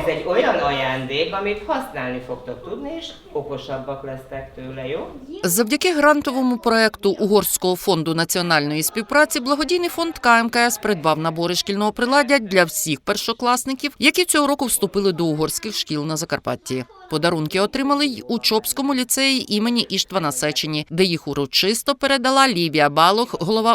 ez egy olyan ajándék, amit használni fogtok tudni, és okosabbak lesztek tőle, jó? Завдяки грантовому проекту Угорського фонду національної співпраці благодійний фонд КМКС придбав набори шкільного приладдя для всіх першокласників, які цього року вступили до угорських шкіл на Закарпатті. Подарунки отримали й у Чопському ліцеї імені Іштвана Сечені, де їх урочисто передала Лівія Балох, голова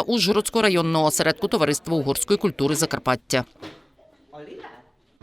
Ужгородського районного осередку Товариства угорської культури Закарпаття.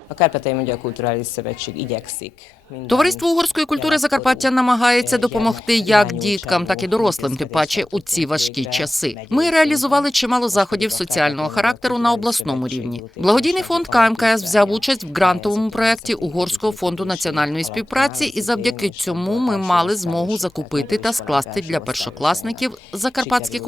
A Kárpátai Magyar Kulturális Szövetség igyekszik. Товариство угорської культури Закарпаття намагається допомогти як діткам, так і дорослим, тим паче у ці важкі часи. Ми реалізували чимало заходів соціального характеру на обласному рівні. Благодійний фонд КМКС взяв участь в грантовому проєкті Угорського фонду національної співпраці, і завдяки цьому ми мали змогу закупити та скласти для першокласників закарпатських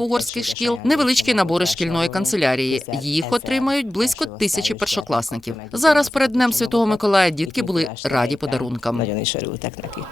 угорських шкіл невеличкі набори шкільної канцелярії. Їх отримають близько тисячі першокласників. Зараз перед днем Святого Миколая дітки були раді подарункам. Nagyon is örültek neki.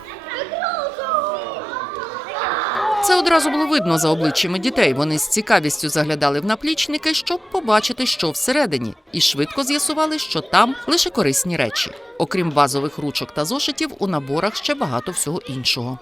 Це одразу було видно за обличчями дітей. Вони з цікавістю заглядали в наплічники, щоб побачити, що всередині, і швидко з'ясували, що там лише корисні речі. Окрім базових ручок та зошитів, у наборах ще багато всього іншого.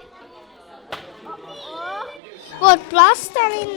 Volt plasztelin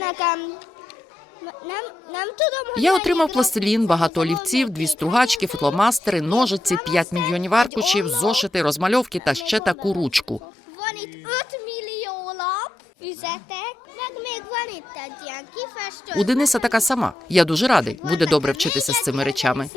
Я отримав пластилін, багато олівців, дві стругачки, фотломастери, ножиці, 5 мільйонів аркушів, зошити, розмальовки та ще таку ручку. Van itt 5 millió lap, füzetek, meg még van itt egy ilyen kifestő. У Дениса така сама. Я дуже радий. Буде добре вчитися з цими речами.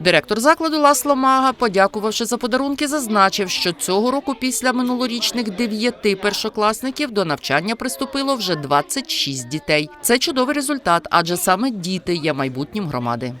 Директор закладу Ласло Мага, подякувавши за подарунки, зазначив, що цього року після минулорічних дев'яти першокласників до навчання приступило вже 26 дітей. Це чудовий результат, адже саме діти є майбутнім громади.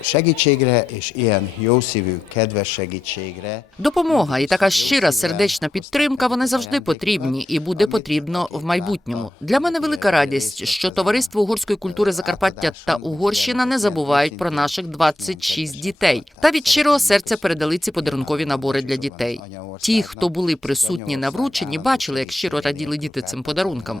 Segítségre és ilyen jószívű, kedves segítségre Допомога і така щира сердечна підтримка вони завжди потрібні і буде потрібно в майбутньому. Для мене велика радість, що товариство угорської культури Закарпаття та Угорщина не забувають про наших 26 дітей та від щирого серця передали ці подарункові набори для дітей. Ті, хто були присутні на врученні, бачили, як щиро раділи діти цим подарункам.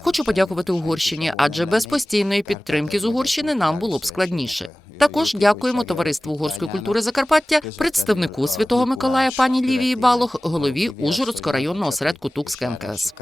Хочу подякувати Угорщині, адже без постійної підтримки з Угорщини нам було б складніше. Також дякуємо товариству угорської культури Закарпаття, представнику Святого Миколая пані Лівії Балох, голові Ужгородського районного осередку ТУКС МКС.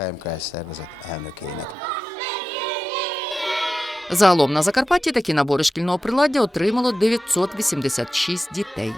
Загалом на Закарпатті такі набори шкільного приладдя отримало 986 дітей.